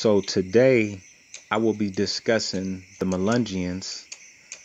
So today I will be discussing the Melungeons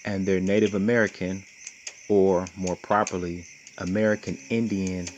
and their Native American, or more properly, American Indian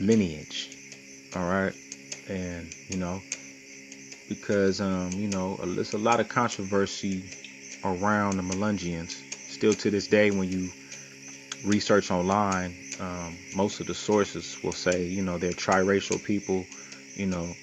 lineage. All right, and you know, because um, you know, there's a lot of controversy around the Melungeons. Still to this day, when you research online, um, most of the sources will say, you know, they're triracial people, you know,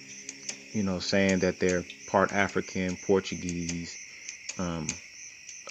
you know, saying that they're part African, Portuguese. Um,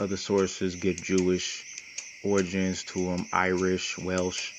other sources give Jewish origins to them, Irish, Welsh.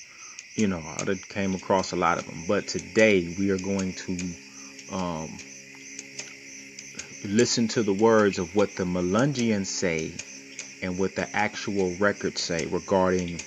You know, I came across a lot of them. But today we are going to um, listen to the words of what the Melungeons say and what the actual records say regarding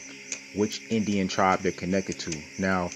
which Indian tribe they're connected to. Now,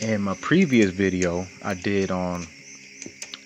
in my previous video I did on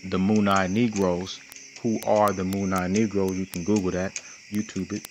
the Mooneye Negroes, who are the Mooneye Negroes, you can Google that, YouTube it.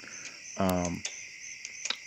Um,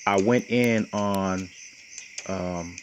I went in on um,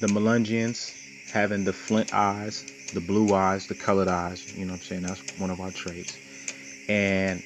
the Melungeons having the flint eyes, the blue eyes, the colored eyes. You know what I'm saying? That's one of our traits. And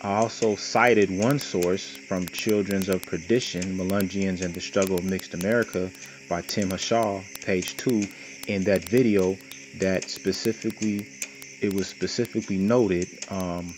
I also cited one source from Children of Perdition, Melungeons and the Struggle of Mixed America by Tim Hashaw, page 2, in that video that specifically, it was specifically noted um,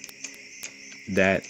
that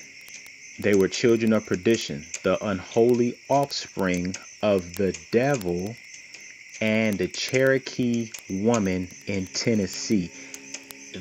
they were children of perdition, the unholy offspring of the devil and the Cherokee woman in Tennessee.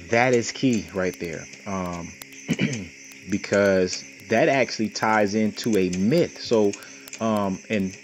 That is key right there. Um, because that actually ties into a myth. So, um, and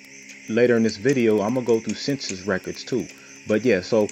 later in this video, I'm gonna go through census records too. But yeah, so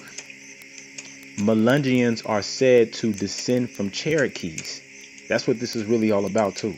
Melungeons are said to descend from Cherokees. That's what this is really all about too.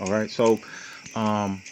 All right, so um,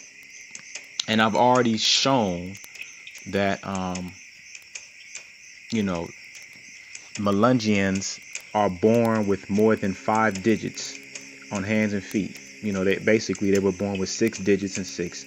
and I've already shown that um, you know Melungeons are born with more than five digits on hands and feet. You know, they basically they were born with six digits and six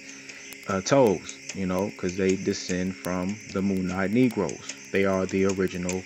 uh, toes. You know, because they descend from the Mooneye Negroes. They are the original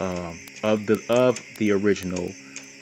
um, of the of the original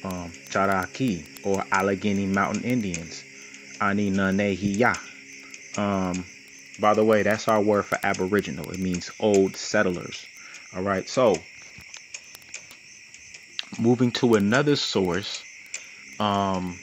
um, or Allegheny Mountain Indians. Ani Nane Hiya. Um, by the way, that's our word for Aboriginal. It means old settlers. All right, so moving to another source um,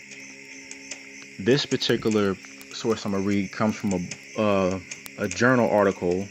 this particular source I'm gonna read comes from a uh, a journal article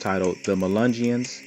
titled "The Melungeons: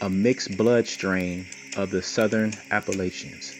A Mixed Blood Strain of the Southern Appalachians,"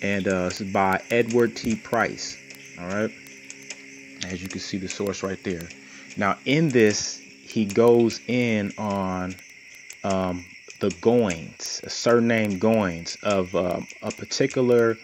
and uh, this is by Edward T. Price. All right, as you can see the source right there. Now, in this, he goes in on um, the Goins, a surname Goins of um, a particular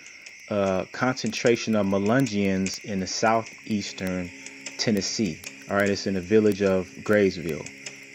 uh, concentration of Melungeons in the southeastern Tennessee. All right, it's in the village of Graysville.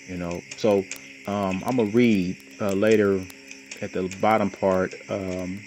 You know, so um, I'm gonna read uh, later at the bottom part. Um,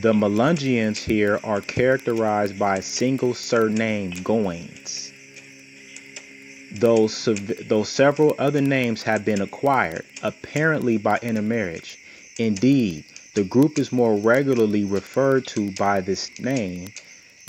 the Melungeons here are characterized by a single surname, Goins. Though, though several other names have been acquired, apparently by intermarriage. Indeed, the group is more regularly referred to by this name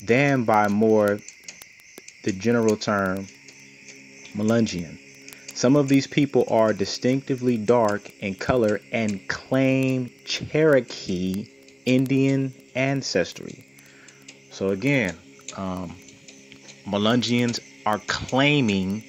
than by more the general term Melungeon. Some of these people are distinctively dark in color and claim Cherokee Indian ancestry. So again, um, are claiming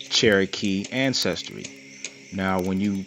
Cherokee ancestry. Now, when you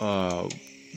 uh,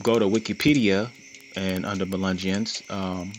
go to Wikipedia and under Melungeons, um,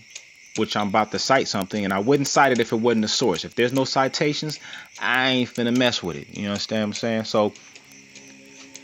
which I'm about to cite something, and I wouldn't cite it if it wasn't a source. If there's no citations, I ain't finna mess with it. You understand what I'm saying? So,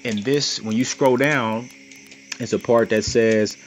in this, when you scroll down, it's a part that says,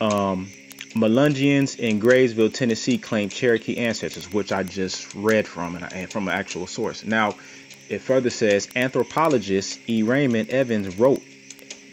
um, Melungeons in Graysville, Tennessee claim Cherokee ancestors, which I just read from and from an actual source. Now, it further says anthropologist E. Raymond Evans wrote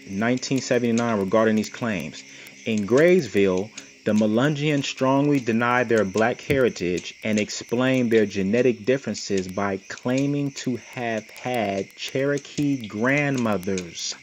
1979 regarding these claims. In Graysville, the Melungeons strongly deny their black heritage and explain their genetic differences by claiming to have had Cherokee grandmothers.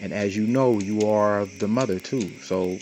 And as you know, you are the mother too. So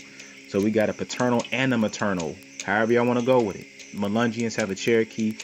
So we got a paternal and a maternal, however y'all want to go with it. Melungeons have a Cherokee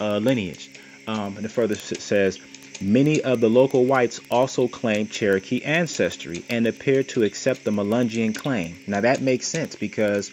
uh, lineage. Um, and it further says, many of the local whites also claim Cherokee ancestry and appear to accept the Melungeon claim. Now that makes sense because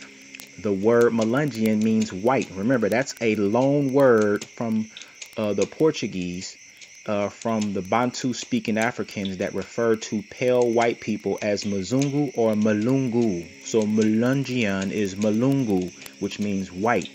the word Melungeon means white. Remember, that's a loan word from uh, the Portuguese, uh, from the Bantu speaking Africans that refer to pale white people as Mzungu or Malungu. So Melungeon is Malungu, which means white.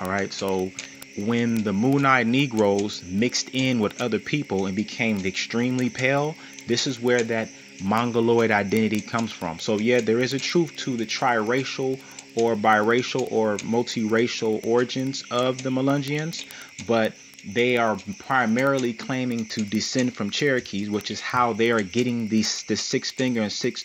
All right, so when the Moonite Negroes mixed in with other people and became extremely pale, this is where that Mongoloid identity comes from. So yeah, there is a truth to the triracial or biracial or multiracial origins of the Melungeons, but they are primarily claiming to descend from Cherokees, which is how they are getting these the six finger and six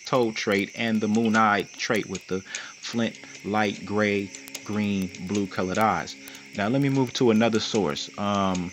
toe trait and the moon eye trait with the flint, light gray, green, blue colored eyes. Now let me move to another source. Um,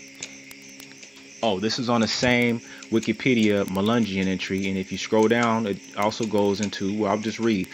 oh, this is on the same Wikipedia Melungeon entry, and if you scroll down, it also goes into. Well, I'll just read.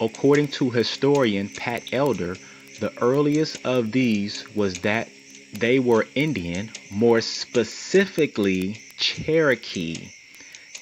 According to historian Pat Elder, the earliest of these was that they were Indian, more specifically Cherokee.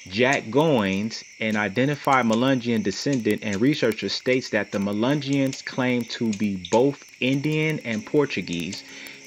Jack Goins, an identified Melungeon descendant and researcher, states that the Melungeons claim to be both Indian and Portuguese.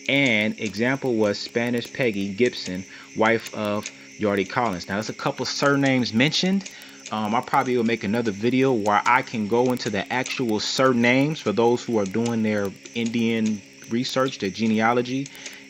An example was Spanish Peggy Gibson, wife of Vardy Collins. Now, there's a couple surnames mentioned, um, I probably will make another video where I can go into the actual surnames for those who are doing their Indian research, their genealogy.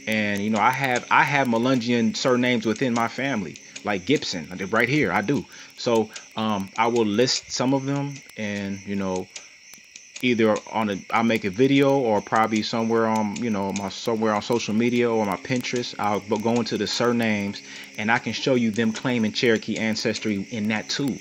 And you know, I have I have Melungeon surnames within my family, like Gibson, right here. I do. So um, I will list some of them, and you know, either on a I'll make a video or probably somewhere on you know my somewhere on social media or my Pinterest. I'll go into the surnames, and I can show you them claiming Cherokee ancestry in that too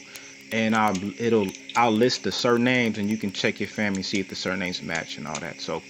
and I'll it'll I'll list the surnames and you can check your family and see if the surnames match and all that. So,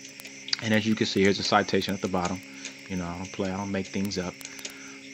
and as you can see, here's a citation at the bottom. You know, I don't play, I don't make things up.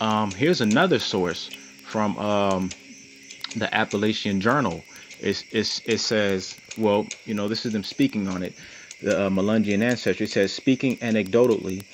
Um, here's another source from um, the Appalachian Journal. It says, well, you know, this is them speaking on it. The uh, ancestry says, speaking anecdotally,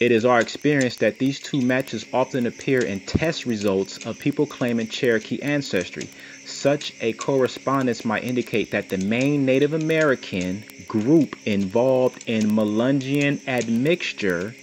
it is our experience that these two matches often appear in test results of people claiming Cherokee ancestry. Such a correspondence might indicate that the main Native American group involved in Melungeon admixture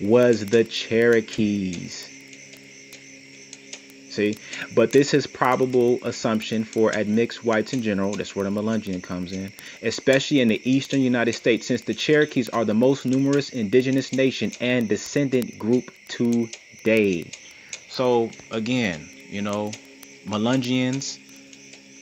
was the Cherokees. See, but this is probable assumption for admixed whites in general. That's where the Melungeon comes in, especially in the eastern United States, since the Cherokees are the most numerous indigenous nation and descendant group today. So again, you know, Melungeons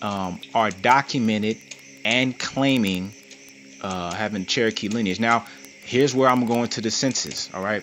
um, are documented and claiming uh, having Cherokee lineage. Now, here's where I'm going to the census. All right.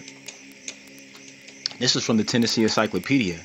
This is from the Tennessee Encyclopedia.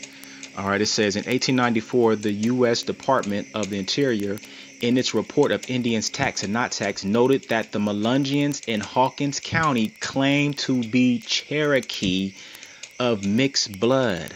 All right. It says in 1894, the U.S. Department of the Interior, in its report of Indians tax and not tax, noted that the Melungeons in Hawkins County claimed to be Cherokee of mixed blood.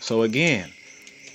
So again,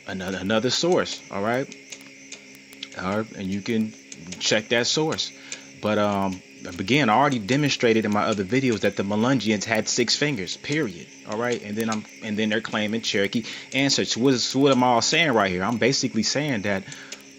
another another source. All right, all right, and you can check that source. But um, again, I already demonstrated in my other videos that the Melungeons had six fingers. Period. All right, and then I'm and then they're claiming Cherokee ancestors. What, is, what am I all saying right here? I'm basically saying that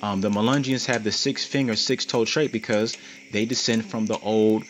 um, the Melungeons have the six finger, six toe trait because they descend from the old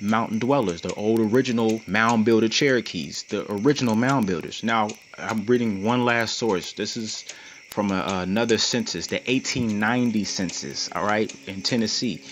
mountain dwellers, the old original mound builder Cherokees, the original mound builders. Now, I'm reading one last source. This is from a, another census, the 1890 census, all right, in Tennessee.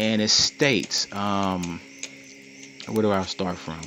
And it states, um, where do I start from?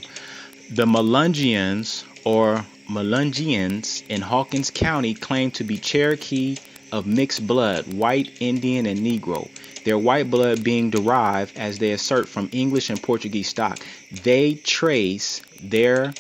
The Melungeons or Melungeons in Hawkins County claim to be Cherokee of mixed blood, white, Indian, and Negro their white blood being derived, as they assert, from English and Portuguese stock. They trace their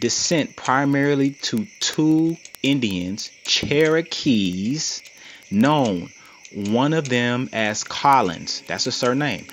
descent primarily to two Indians, Cherokees, known one of them as Collins, that's a surname,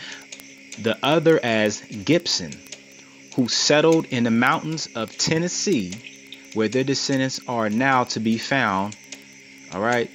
the other as Gibson, who settled in the mountains of Tennessee, where their descendants are now to be found. All right,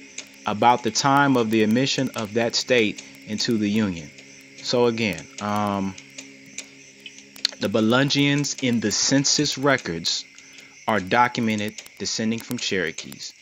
about the time of the admission of that state into the Union. So again, um, the Melungeons in the census records are documented descending from Cherokees.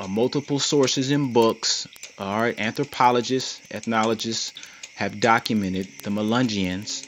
Uh, multiple sources in books, all right, anthropologists, ethnologists have documented the Melungeons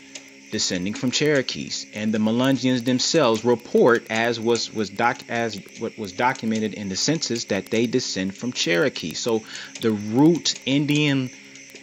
descending from Cherokees, and the Melungeons themselves report, as was was doc as what was documented in the census, that they descend from Cherokee. So the root Indian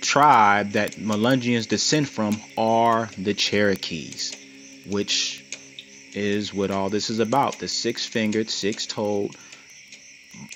tribe that Melungeons descend from are the Cherokees, which is what all this is about. The six-fingered, six-toed,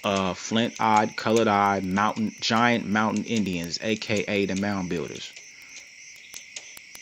uh, flint-eyed, colored-eyed mountain giant mountain Indians, aka the mound builders.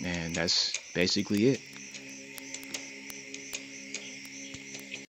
And that's basically it.